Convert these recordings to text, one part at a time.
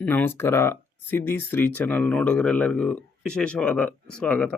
ನಮಸ್ಕಾರ. ಸಿದ್ಧಿ ಶ್ರೀ ಚಾನಲ್ ನೋಡುಗರೆಲ್ಲರಿಗೂ ವಿಶೇಷವಾದ ಸ್ವಾಗತ.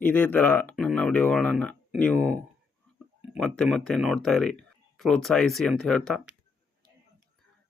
ಇದೇ ಥರ ನನ್ನ ವಿಡಿಯೋಗಳನ್ನು ನೀವು ಮತ್ತೆ ಮತ್ತೆ ನೋಡ್ತಾ ಇರಿ, ಪ್ರೋತ್ಸಾಹಿಸಿ ಅಂತ ಹೇಳ್ತಾ.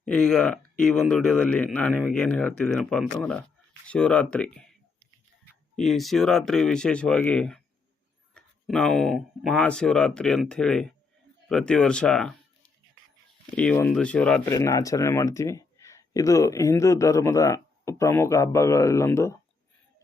ಈಗ ಈ ಒಂದು ವಿಡಿಯೋದಲ್ಲಿ ನಾನು ನಿಮಗೇನು ಹೇಳ್ತಿದ್ದೀನಪ್ಪ ಅಂತಂದ್ರೆ, ಶಿವರಾತ್ರಿ. ಈ ಶಿವರಾತ್ರಿ ವಿಶೇಷವಾಗಿ ನಾವು ಮಹಾಶಿವರಾತ್ರಿ ಅಂಥೇಳಿ ಪ್ರತಿ ವರ್ಷ ಈ ಒಂದು ಶಿವರಾತ್ರಿಯನ್ನು ಆಚರಣೆ ಮಾಡ್ತೀವಿ. ಇದು ಹಿಂದೂ ಧರ್ಮದ ಪ್ರಮುಖ ಹಬ್ಬಗಳಲ್ಲೊಂದು.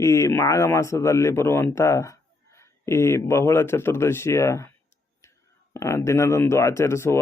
ಈ ಮಾಘ ಮಾಸದಲ್ಲಿ ಬರುವಂಥ ಈ ಬಹುಳ ಚತುರ್ದಶಿಯ ದಿನದಂದು ಆಚರಿಸುವ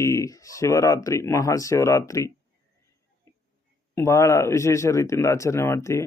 ಈ ಶಿವರಾತ್ರಿ, ಮಹಾಶಿವರಾತ್ರಿ ಬಹಳ ವಿಶೇಷ ರೀತಿಯಿಂದ ಆಚರಣೆ ಮಾಡ್ತೀವಿ.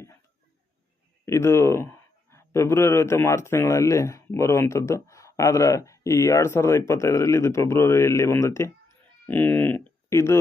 ಇದು ಫೆಬ್ರವರಿ ಮತ್ತು ಮಾರ್ಚ್ ತಿಂಗಳಲ್ಲಿ ಬರುವಂಥದ್ದು ಆದರೆ ಈ ಎರಡು ಸಾವಿರದ ಇಪ್ಪತ್ತೈದರಲ್ಲಿ ಇದು ಫೆಬ್ರವರಿಯಲ್ಲಿ ಬಂದೈತಿ. ಇದು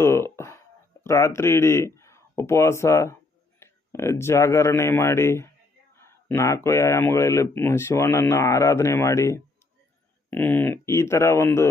ರಾತ್ರಿ ಇಡೀ ಉಪವಾಸ ಜಾಗರಣೆ ಮಾಡಿ, ನಾಲ್ಕು ವ್ಯಾಯಾಮಗಳಲ್ಲಿ ಶಿವನನ್ನು ಆರಾಧನೆ ಮಾಡಿ ಈ ಥರ ಒಂದು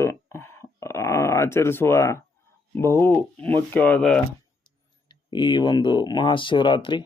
ಆಚರಿಸುವ ಬಹು ಮುಖ್ಯವಾದ ಈ ಒಂದು ಮಹಾಶಿವರಾತ್ರಿ.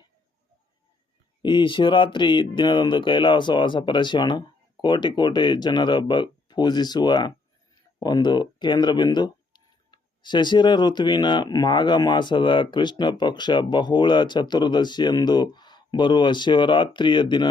ಈ ಶಿವರಾತ್ರಿ ದಿನದಂದು ಕೈಲಾಸವಾಸ ಪರಶಿವನ ಕೋಟಿ ಕೋಟಿ ಜನರ ಬ, ಪೂಜಿಸುವ ಒಂದು ಕೇಂದ್ರ ಬಿಂದು ಶಶಿರ ಋತುವಿನ ಮಾಘ ಮಾಸದ ಕೃಷ್ಣ ಪಕ್ಷ ಬಹುಳ ಚತುರ್ದಶಿಯಂದು ಬರುವ ಶಿವರಾತ್ರಿಯ ದಿನ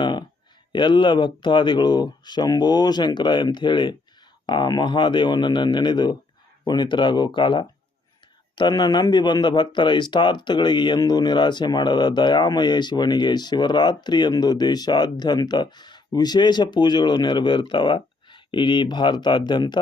ಎಲ್ಲ ಭಕ್ತಾದಿಗಳು ಶಂಭೋ ಶಂಕರ ಅಂಥೇಳಿ ಆ ಮಹಾದೇವನನ್ನು ನೆನೆದು ಪುಣಿತರಾಗೋ ಕಾಲ. ತನ್ನ ನಂಬಿ ಬಂದ ಭಕ್ತರ ಇಷ್ಟಾರ್ಥಗಳಿಗೆ ಎಂದೂ ನಿರಾಸೆ ಮಾಡದ ದಯಾಮಯ ಶಿವನಿಗೆ ಶಿವರಾತ್ರಿ ಎಂದು ದೇಶಾದ್ಯಂತ ವಿಶೇಷ ಪೂಜೆಗಳು ನೆರವೇರ್ತವ. ಇಡೀ ಭಾರತಾದ್ಯಂತ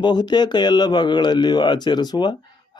ಬಹುತೇಕ ಎಲ್ಲ ಭಾಗಗಳಲ್ಲಿಯೂ ಆಚರಿಸುವ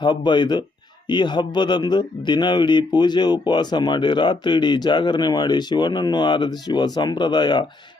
ಹಬ್ಬ ಇದು. ಈ ಹಬ್ಬದಂದು ದಿನವಿಡೀ ಪೂಜೆ, ಉಪವಾಸ ಮಾಡಿ ರಾತ್ರಿ ಇಡೀ ಜಾಗರಣೆ ಮಾಡಿ ಶಿವನನ್ನು ಆರಾಧಿಸುವ ಸಂಪ್ರದಾಯ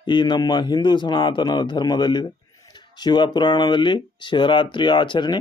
ಈ ನಮ್ಮ ಹಿಂದೂ ಸನಾತನ ಧರ್ಮದಲ್ಲಿದೆ. ಶಿವಪುರಾಣದಲ್ಲಿ ಶಿವರಾತ್ರಿ ಆಚರಣೆ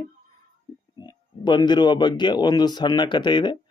ಬಂದಿರುವ ಬಗ್ಗೆ ಒಂದು ಸಣ್ಣ ಕಥೆ ಇದೆ.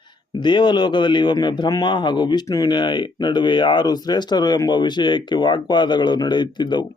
ದೇವಲೋಕದಲ್ಲಿ ಒಮ್ಮೆ ಬ್ರಹ್ಮ ಹಾಗೂ ವಿಷ್ಣುವಿನ ನಡುವೆ ಯಾರು ಶ್ರೇಷ್ಠರು ಎಂಬ ವಿಷಯಕ್ಕೆ ವಾಗ್ವಾದಗಳು ನಡೆಯುತ್ತಿದ್ದವು.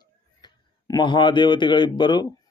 ಮಹಾದೇವತೆಗಳಿಬ್ಬರು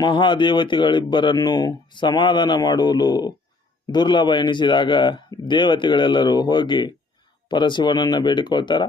ಮಹಾದೇವತೆಗಳಿಬ್ಬರನ್ನು ಸಮಾಧಾನ ಮಾಡುವುದು ದುರ್ಲಭ ಎನಿಸಿದಾಗ ದೇವತೆಗಳೆಲ್ಲರೂ ಹೋಗಿ ಪರಶಿವನನ್ನು ಬೇಡಿಕೊಳ್ತಾರ?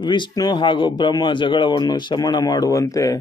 ವಿಷ್ಣು ಹಾಗೂ ಬ್ರಹ್ಮ ಜಗಳವನ್ನು ಶಮನ ಮಾಡುವಂತೆ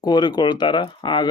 ಕೋರಿಕೊಳ್ತಾರ? ಆಗ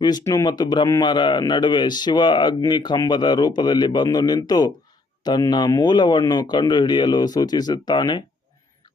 ವಿಷ್ಣು ಮತ್ತು ಬ್ರಹ್ಮರ ನಡುವೆ ಶಿವ ಅಗ್ನಿ ಕಂಬದ ರೂಪದಲ್ಲಿ ಬಂದು ನಿಂತು ತನ್ನ ಮೂಲವನ್ನು ಕಂಡುಹಿಡಿಯಲು ಸೂಚಿಸುತ್ತಾನೆ.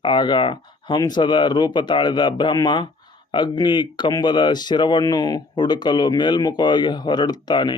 ಆಗ ಹಂಸದ ರೂಪ ತಾಳಿದ ಬ್ರಹ್ಮ ಅಗ್ನಿ ಕಂಬದ ಶಿರವನ್ನು ಹುಡುಕಲು ಮೇಲ್ಮುಖವಾಗಿ ಹೊರಡುತ್ತಾನೆ.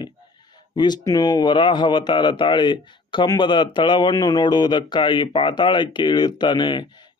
ವಿಷ್ಣು ವರಾಹವತಾರ ತಾಳಿ ಕಂಬದ ತಳವನ್ನು ನೋಡುವುದಕ್ಕಾಗಿ ಪಾತಾಳಕ್ಕೆ ಇಳಿಯುತ್ತಾನೆ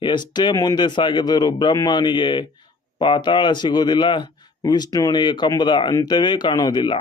ಎಷ್ಟೇ ಮುಂದೆ ಸಾಗಿದರೂ ಬ್ರಹ್ಮನಿಗೆ ಪಾತಾಳ ಸಿಗುವುದಿಲ್ಲ, ವಿಷ್ಣುವನಿಗೆ ಕಂಬದ ಅಂತ್ಯವೇ ಕಾಣುವುದಿಲ್ಲ.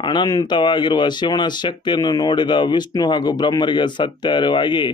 ಅನಂತವಾಗಿರುವ ಶಿವನ ಶಕ್ತಿಯನ್ನು ನೋಡಿದ ವಿಷ್ಣು ಹಾಗೂ ಬ್ರಹ್ಮರಿಗೆ ಸತ್ಯ ಅರಿವಾಗಿ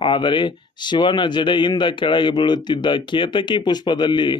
ಆದರೆ ಶಿವನ ಜಡೆಯಿಂದ ಕೆಳಗೆ ಬೀಳುತ್ತಿದ್ದ ಕೇತಕಿ ಪುಷ್ಪದಲ್ಲಿ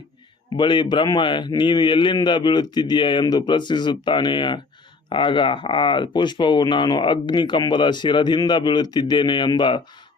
ಬಳಿ ಬ್ರಹ್ಮ, ನೀನು ಎಲ್ಲಿಂದ ಬೀಳುತ್ತಿದ್ದೀಯ ಎಂದು ಪ್ರಶ್ನಿಸುತ್ತಾನೆ. ಆಗ ಆ ಪುಷ್ಪವು, ನಾನು ಅಗ್ನಿ ಕಂಬದ ಶಿರದಿಂದ ಬೀಳುತ್ತಿದ್ದೇನೆ ಎಂಬ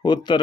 ಉತ್ತರ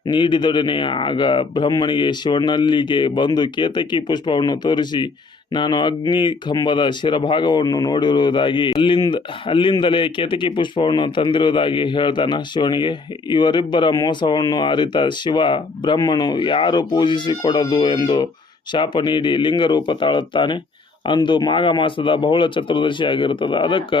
ನೀಡಿದೊಡನೆ ಆಗ ಬ್ರಹ್ಮನಿಗೆ ಶಿವನಲ್ಲಿಗೆ ಬಂದು ಕೇತಕಿ ಪುಷ್ಪವನ್ನು ತೋರಿಸಿ, ನಾನು ಅಗ್ನಿ ಕಂಬದ ಶಿರಭಾಗವನ್ನು ನೋಡಿರುವುದಾಗಿ, ಅಲ್ಲಿಂದ, ಅಲ್ಲಿಂದಲೇ ಕೇತಕಿ ಪುಷ್ಪವನ್ನು ತಂದಿರುವುದಾಗಿ ಹೇಳ್ತಾನ ಶಿವನಿಗೆ. ಇವರಿಬ್ಬರ ಮೋಸವನ್ನು ಅರಿತ ಶಿವ ಬ್ರಹ್ಮನು ಯಾರು ಪೂಜಿಸಿಕೊಡದು ಎಂದು ಶಾಪ ನೀಡಿ ಲಿಂಗರೂಪ ತಾಳುತ್ತಾನೆ. ಅಂದು ಮಾಘ ಮಾಸದ ಬಹುಳ ಚತುರ್ದಶಿ ಆಗಿರುತ್ತದೆ. ಅದಕ್ಕೆ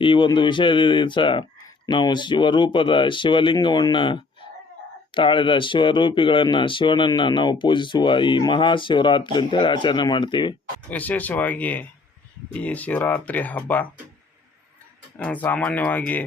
ಈ ಒಂದು ವಿಷಯದ ದಿವಸ ನಾವು ಶಿವರೂಪದ ಶಿವಲಿಂಗವನ್ನು ತಾಳಿದ ಶಿವರೂಪಿಗಳನ್ನು, ಶಿವನನ್ನು ನಾವು ಪೂಜಿಸುವ ಈ ಮಹಾಶಿವರಾತ್ರಿ ಅಂತೇಳಿ ಆಚರಣೆ ಮಾಡ್ತೀವಿ. ವಿಶೇಷವಾಗಿ ಈ ಶಿವರಾತ್ರಿ ಹಬ್ಬ ಸಾಮಾನ್ಯವಾಗಿ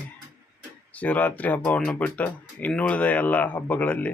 ಶಿವರಾತ್ರಿ ಹಬ್ಬವನ್ನು ಬಿಟ್ಟು ಇನ್ನುಳಿದ ಎಲ್ಲ ಹಬ್ಬಗಳಲ್ಲಿ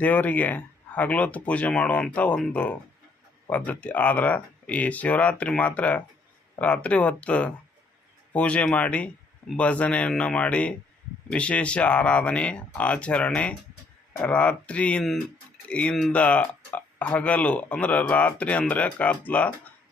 ದೇವರಿಗೆ ಹಗಲೊತ್ತು ಪೂಜೆ ಮಾಡುವಂಥ ಒಂದು ಪದ್ಧತಿ. ಆದ್ರೆ ಈ ಶಿವರಾತ್ರಿ ಮಾತ್ರ ರಾತ್ರಿ ಹೊತ್ತು ಪೂಜೆ ಮಾಡಿ, ಭಜನೆಯನ್ನು ಮಾಡಿ, ವಿಶೇಷ ಆರಾಧನೆ, ಆಚರಣೆ ರಾತ್ರಿಯಿಂದ ಹಗಲು ಅಂದ್ರೆ ರಾತ್ರಿ ಅಂದರೆ ಕತ್ಲ,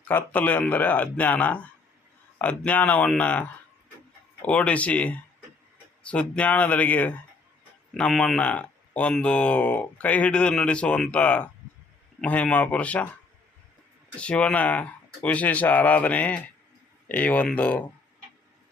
ಕತ್ತಲು ಎಂದರೆ ಅಜ್ಞಾನ. ಅಜ್ಞಾನವನ್ನು ಓಡಿಸಿ ಸುಜ್ಞಾನದೆಡೆಗೆ ನಮ್ಮನ್ನು ಒಂದು ಕೈ ಹಿಡಿದು ನಡೆಸುವಂಥ ಮಹಿಮಾ ಪುರುಷ ಶಿವನ ವಿಶೇಷ ಆರಾಧನೆ ಈ ಒಂದು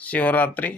ಶಿವರಾತ್ರಿ.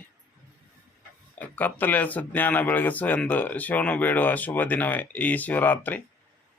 ಕತ್ತಲೆ ಸುಜ್ಞಾನ ಬೆಳಗಿಸು ಎಂದು ಶಿವನು ಬೇಡುವ ಶುಭ ದಿನವೇ ಈ ಶಿವರಾತ್ರಿ.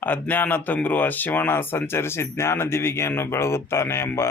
ಅಜ್ಞಾನ ತುಂಬಿರುವ ಶಿವನ ಸಂಚರಿಸಿ ಜ್ಞಾನ ದಿವಿಗೆಯನ್ನು ಬೆಳಗುತ್ತಾನೆ ಎಂಬ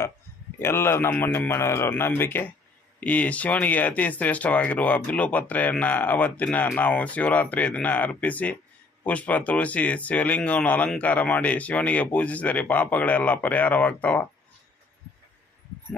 ಎಲ್ಲ ನಮ್ಮ ನಿಮ್ಮ ನಂಬಿಕೆ. ಈ ಶಿವನಿಗೆ ಅತಿ ಶ್ರೇಷ್ಠವಾಗಿರುವ ಬಿಲ್ಲುಪತ್ರೆಯನ್ನು ಅವತ್ತಿನ ನಾವು ಶಿವರಾತ್ರಿಯ ದಿನ ಅರ್ಪಿಸಿ ಪುಷ್ಪ ತುಳಸಿ ಶಿವಲಿಂಗವನ್ನು ಅಲಂಕಾರ ಮಾಡಿ ಶಿವನಿಗೆ ಪೂಜಿಸಿದರೆ ಪಾಪಗಳೆಲ್ಲ ಪರಿಹಾರವಾಗ್ತವ.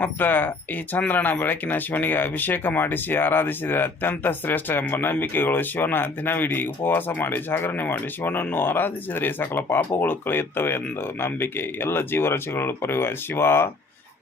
ಮತ್ತು ಈ ಚಂದ್ರನ ಬೆಳಕಿನ ಶಿವನಿಗೆ ಅಭಿಷೇಕ ಮಾಡಿಸಿ ಆರಾಧಿಸಿದರೆ ಅತ್ಯಂತ ಶ್ರೇಷ್ಠ ಎಂಬ ನಂಬಿಕೆಗಳು ಶಿವನ ದಿನವಿಡೀ ಉಪವಾಸ ಮಾಡಿ ಜಾಗರಣೆ ಮಾಡಿ ಶಿವನನ್ನು ಆರಾಧಿಸಿದರೆ ಸಕಲ ಪಾಪಗಳು ಕಳೆಯುತ್ತವೆ ಎಂದು ನಂಬಿಕೆ. ಎಲ್ಲ ಜೀವರಾಶಿಗಳು ಪಡೆಯುವ ಶಿವ,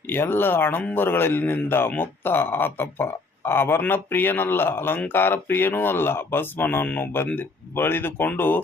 ಎಲ್ಲ ಅಣಂಬರುಗಳಲ್ಲಿನಿಂದ ಮುಕ್ತ ಆತಪ್ಪ ಆಭರಣ ಪ್ರಿಯನಲ್ಲ ಅಲಂಕಾರ ಪ್ರಿಯನೂ ಅಲ್ಲ. ಭಸ್ಮನನ್ನು ಬಂದಿ, ಬಳಿದುಕೊಂಡು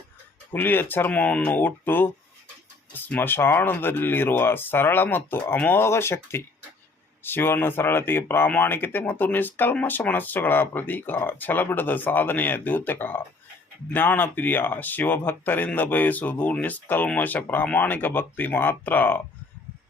ಹುಲಿಯ ಚರ್ಮವನ್ನು ಉಟ್ಟು ಸ್ಮಶಾನದಲ್ಲಿರುವ ಸರಳ ಮತ್ತು ಅಮೋಘ ಶಕ್ತಿ, ಶಿವನು ಸರಳತೆಗೆ ಪ್ರಾಮಾಣಿಕತೆ ಮತ್ತು ನಿಷ್ಕಲ್ಮಶ ಮನಸ್ಸುಗಳ ಪ್ರತೀಕ, ಛಲಬಿಡದ ಸಾಧನೆಯ ದ್ಯೋತಕ, ಜ್ಞಾನಪ್ರಿಯ ಶಿವಭಕ್ತರಿಂದ ಬಯಸುವುದು ನಿಷ್ಕಲ್ಮಶ ಪ್ರಾಮಾಣಿಕ ಭಕ್ತಿ ಮಾತ್ರ.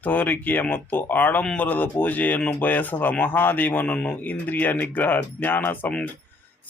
ತೋರಿಕೆಯ ಮತ್ತು ಆಡಂಬರದ ಪೂಜೆಯನ್ನು ಬಯಸದ ಮಹಾದೇವನನ್ನು ಇಂದ್ರಿಯ, ನಿಗ್ರಹ, ಜ್ಞಾನ, ಸಂ,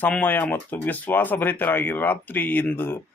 ಸಮಯ ಮತ್ತು ವಿಶ್ವಾಸಭರಿತರಾಗಿ ರಾತ್ರಿ ಎಂದು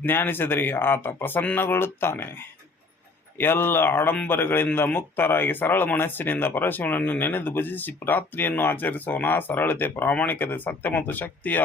ಜ್ಞಾನಿಸಿದರೆ ಆತ ಪ್ರಸನ್ನಗೊಳ್ಳುತ್ತಾನೆ. ಎಲ್ಲ ಆಡಂಬರಗಳಿಂದ ಮುಕ್ತರಾಗಿ ಸರಳ ಮನಸ್ಸಿನಿಂದ ಪರಶಿವನನ್ನು ನೆನೆದು ಭಜಿಸಿ ರಾತ್ರಿಯನ್ನು ಆಚರಿಸೋಣ. ಸರಳತೆ, ಪ್ರಾಮಾಣಿಕತೆ, ಸತ್ಯ ಮತ್ತು ಶಕ್ತಿಯ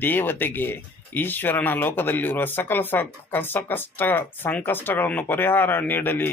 ದೇವತೆಗೆ ಈಶ್ವರನ ಲೋಕದಲ್ಲಿರುವ ಸಕಲ ಸಂಕಷ್ಟ, ಸಂಕಷ್ಟಗಳನ್ನು ಪರಿಹಾರ ನೀಡಲಿ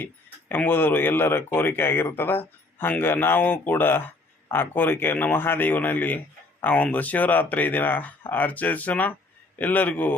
ಎಂಬುದರು ಎಲ್ಲರ ಕೋರಿಕೆ ಆಗಿರ್ತದೆ ಹಂಗೆ ನಾವು ಕೂಡ ಆ ಕೋರಿಕೆಯನ್ನು ಮಹಾದೇವನಲ್ಲಿ ಆ ಒಂದು ಶಿವರಾತ್ರಿ ದಿನ ಆಚರಿಸೋಣ. ಎಲ್ಲರಿಗೂ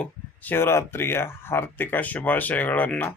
ಶಿವರಾತ್ರಿಯ ಆರ್ಥಿಕ ಶುಭಾಶಯಗಳನ್ನು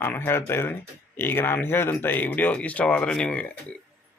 ನಾನು ಹೇಳ್ತಾ ಇದ್ದೀನಿ. ಈಗ ನಾನು ಹೇಳಿದಂಥ ಈ ವಿಡಿಯೋ ಇಷ್ಟವಾದರೆ ನೀವು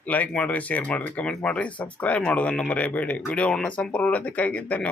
ಲೈಕ್ ಮಾಡಿರಿ, ಶೇರ್ ಮಾಡಿರಿ, ಕಮೆಂಟ್ ಮಾಡಿರಿ, ಸಬ್ಸ್ಕ್ರೈಬ್ ಮಾಡೋದನ್ನು ಮರೆಯಬೇಡಿ. ವಿಡಿಯೋವನ್ನು ಸಂಪೂರ್ಣ ಧನ್ಯವಾದ.